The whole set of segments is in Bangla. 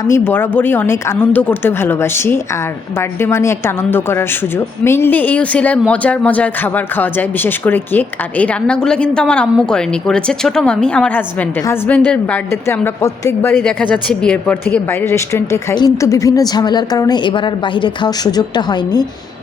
আমি বরাবরই অনেক আনন্দ করতে ভালোবাসি, আর বার্থডে মানে একটা আনন্দ করার সুযোগ। মেনলি এই উসিলায় মজার মজার খাবার খাওয়া যায়, বিশেষ করে কেক। আর এই রান্নাগুলো কিন্তু আমার আম্মু করেনি, করেছে ছোট মামি, আমার হাজব্যান্ডের হাজব্যান্ডের বার্থডেতে আমরা প্রত্যেকবারই দেখা যাচ্ছে বিয়ের পর থেকে বাইরে রেস্টুরেন্টে খাই। কিন্তু বিভিন্ন ঝামেলার কারণে এবার আর বাইরে খাওয়ার সুযোগটা হয়নি।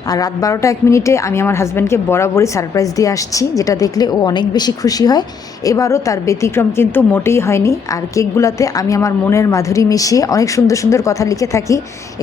আর রাত বারোটা এক মিনিটে আমি আমার হাজব্যান্ডকে বরাবরই সারপ্রাইজ দিয়ে আসছি, যেটা দেখলে ও অনেক বেশি খুশি হয়। এবারও তার ব্যতিক্রম কিন্তু মোটেই হয়নি। আর কেকগুলোতে আমি আমার মনের মাধুরী মিশিয়ে অনেক সুন্দর সুন্দর কথা লিখে থাকি।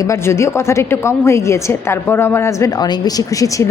এবার যদিও কথাটা একটু কম হয়ে গিয়েছে, তারপরও আমার হাজব্যান্ড অনেক বেশি খুশি ছিল।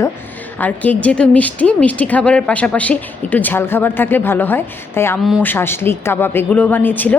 আর কেক যেহেতু মিষ্টি মিষ্টি খাবারের পাশাপাশি একটু ঝাল খাবার থাকলে ভালো হয়। তাই আম্মু শাসলিক কাবাব এগুলোও বানিয়েছিল।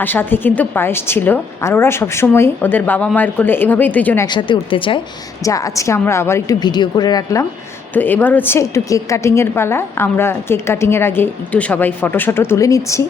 আর সাথে কিন্তু পায়েস ছিল। আর ওরা সবসময়ই ওদের বাবা মায়ের কোলে এভাবেই দুজন একসাথে উঠতে চায়। যা আজকে আমরা আবার একটু ভিডিও করে রাখলাম। তো এবার হচ্ছে একটু কেক কাটিংয়ের পালা। আমরা কেক কাটিংয়ের আগে একটু সবাই ফটো শটো তুলে নিচ্ছি।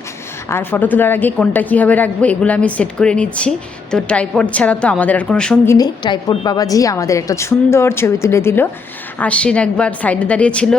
আর ফটো তোলার আগে কোনটা কীভাবে রাখব এগুলো আমি সেট করে নিচ্ছি। তো ট্রাইপড ছাড়া তো আমাদের আর কোনো সঙ্গী নেই। ট্রাইপড বাবাজি আমাদের একটা সুন্দর ছবি তুলে দিল। আশ্বিন একবার সাইডে দাঁড়িয়েছিল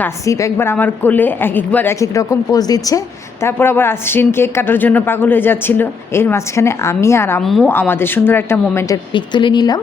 কাসিপ একবার আমার কোলে এক একবার এক এক রকম পোজ দিচ্ছে। তারপর আবার আশ্বিন কেক কাটার জন্য পাগল হয়ে যাচ্ছিল। এর মাঝখানে আমি আর আম্মু আমাদের সুন্দর একটা মোমেন্টের পিক তুলে নিলাম।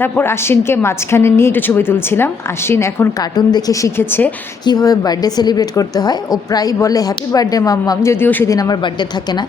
তারপর আশ্বিনকে মাঝখানে নিয়ে একটু ছবি তুলছিলাম। আশ্বিন এখন কার্টুন দেখে শিখেছে, কীভাবে বার্থডে সেলিব্রেট করতে হয়। ও প্রায় বলে হ্যাপি বার্থডে মাম্মাম যদিও সেদিন আমার বার্থডে থাকে না।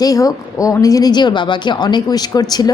যেই হোক, ও নিজে নিজে ওর বাবাকে অনেক উইশ করছিল,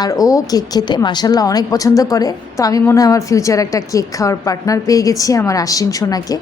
আর ও কেক খেতে মাসাল্লাহ অনেক পছন্দ করে। তো আমি মনে হয় আমার ফিউচার একটা কেক খাওয়ার পার্টনার পেয়ে গেছি আমার আশ্বিন সোনাকে।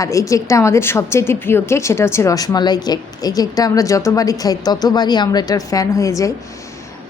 আর এই কেকটা আমাদের সবচাইতে প্রিয় কেক সেটা হচ্ছে রসমালাই কেক এই কেকটা আমরা যতবারই খাই, ততবারই আমরা এটার ফ্যান হয়ে যাই।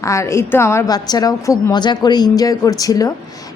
আর এই তো আমার বাচ্চারাও খুব মজা করে এনজয় করছিল।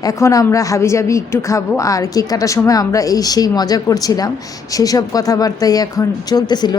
এখন আমরা হাবিজাবি একটু খাব আর কেক কাটার সময় আমরা এই সেই মজা করছিলাম। সেই সব কথাবার্তাই এখন চলতেছিল।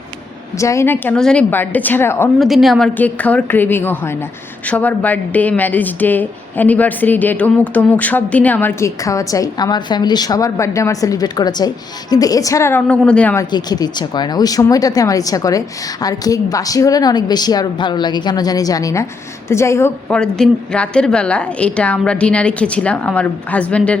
জানি না কেন জানি বার্থডে ছাড়া অন্য দিনে আমার কেক খাওয়ার ক্রেভিংও হয় না। সবার birthday marriage day anniversary date অমুক তমুক, সব দিনে আমার কেক খাওয়া চাই। আমার ফ্যামিলির সবার বার্থডে আমার সেলিব্রেট করা চাই। কিন্তু এছাড়া আর অন্য কোনো দিন আমার কেক খেতে ইচ্ছা করে না। ওই সময়টাতে আমার ইচ্ছা করে। আর কেক বাসি হলে না অনেক বেশি আরও ভালো লাগে, কেন জানি জানি না। তো যাই হোক, পরের দিন রাতের বেলা এটা আমরা ডিনারে খেয়েছিলাম আমার হাজব্যান্ডের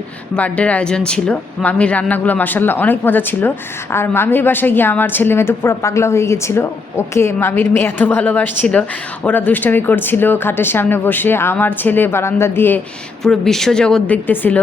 বার্থডের আয়োজন ছিল। মামির রান্নাগুলো মাসাল্লাহ অনেক মজা ছিল। আর মামির বাসায় গিয়ে আমার ছেলে মেয়ে তো পুরো পাগলা হয়ে গেছিল। ওকে মামির মেয়ে এত ভালোবাসছিল। ওরা দুষ্টামি করছিল খাটের সামনে বসে আমার ছেলে বারান্দা দিয়ে পুরো বিশ্বজগৎ দেখতেছিল।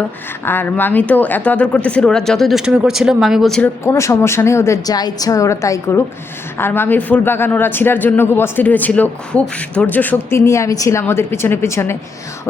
আর মামি তো এত আদর করতেছিল, ওরা যতই দুষ্টুমি করছিল, মামি বলছিল, কোনো সমস্যা নেই, ওদের যা ইচ্ছা হয় ওরা তাই করুক। আর মামির ফুল বাগান, ওরা ছিঁড়ার জন্য খুব অস্থির হয়েছিল। খুব ধৈর্য শক্তি নিয়ে আমি ছিলাম ওদের পিছনে পিছনে।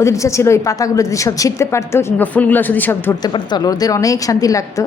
ওদের ইচ্ছা ছিল ওই পাতাগুলো যদি সব ছিঁড়তে পারতো, কিংবা ফুলগুলো যদি সব ধরতে পারতো, তাহলে ওদের অনেক শান্তি লাগতো।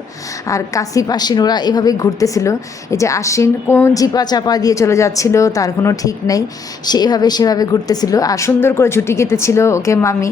আর কাশি পাশিন ওরা এভাবেই ঘুরতেছিল। এই যে আশ্বিন কোন চিপা চাপা দিয়ে চলে যাচ্ছিল, তার কোনো ঠিক নেই। সে এভাবে, সেভাবে ঘুরতেছিল। আর সুন্দর করে ছুটি কেটেছিল ওকে মামি।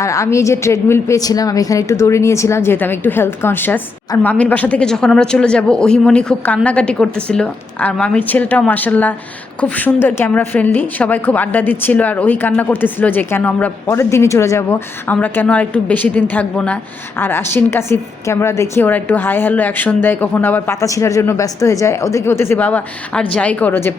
আর আমি যে ট্রেডমিল পেয়েছিলাম, আমি এখানে একটু দৌড়ে নিয়েছিলাম, যেহেতু আমি একটু হেলথ কনসিয়াস আর মামির বাসা থেকে যখন আমরা চলে যাব ওহিমনি খুব কান্নাকাটি করতেছিল। আর মামির ছেলেটাও মার্শাল্লাহ খুব সুন্দর ক্যামেরা ফ্রেন্ডলি সবাই খুব আড্ডা দিচ্ছিল। আর ওই কান্না করতেছিল যে, কেন আমরা পরের দিনই চলে যাব? আমরা কেন আর একটু বেশি দিন থাকব না? আর আশ্বিন কাসিফ ক্যামেরা দেখে ওরা একটু হাই হ্যালো অ্যাকশন দেয়। কখনো আবার পাতা ছিঁড়ার জন্য ব্যস্ত হয়ে যায়। ওদেরকে বলতেছি, বাবা, আর যাই করো যে,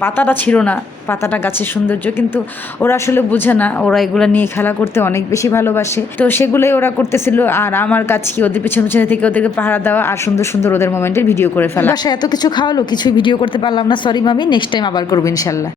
পাতাটা ছিল না। পাতাটা গাছের সৌন্দর্য। কিন্তু ওরা আসলে বুঝে না। ওরা এগুলো নিয়ে খেলা করতে অনেক বেশি ভালোবাসে। তো সেগুলোই ওরা করতেছিল। আর আমার কাজ কি? ওদের পিছনে পিছনে থেকে ওদেরকে পাহারা দেওয়া আর সুন্দর সুন্দর ওদের মোমেন্টের ভিডিও করে ফেলা। বাসায় এত কিছু খাওয়ালো, কিছুই ভিডিও করতে পারলাম না। সরি মামি। নেক্সট টাইম আবার করব, ইনশাল্লাহ।